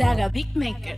Big Maker.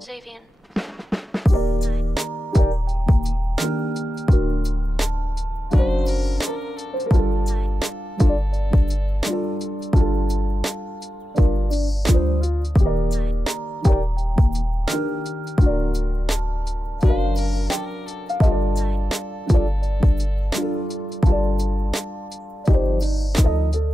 Xavier.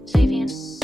Savian.